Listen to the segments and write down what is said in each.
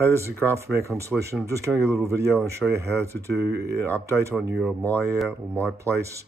Hey, this is Grant from Aircon Solution. I'm just going to do a little video and show you how to do an update on your My Air or My Place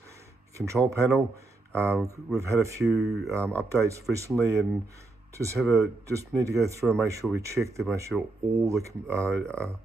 control panel. Um, we've had a few um, updates recently and just have a just need to go through and make sure we check to make sure all the uh, uh,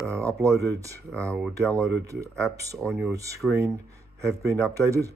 uh, uploaded uh, or downloaded apps on your screen have been updated.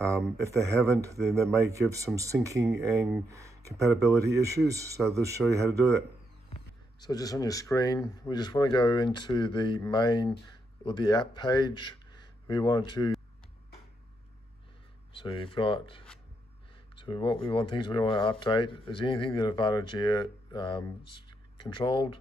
Um, if they haven't, then that may give some syncing and compatibility issues. So this will show you how to do that. So just on your screen, we just want to go into the main or the app page. We want to, so you've got, so what we want things we want to update is anything that Advantage Air um, controlled.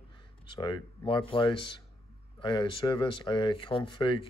So My Place, AA Service, AA Config,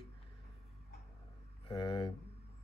and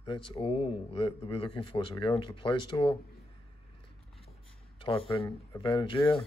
that's all that we're looking for. So we go into the Play Store, type in Advantage Air,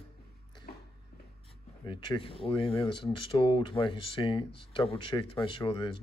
you check all the anything that's installed, making see, double check to make sure there's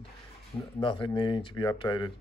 nothing needing to be updated.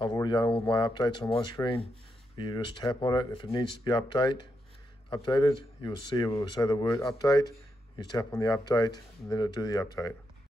I've already done all my updates on my screen. You just tap on it. If it needs to be update, updated, you'll see it will say the word update. You tap on the update and then it'll do the update.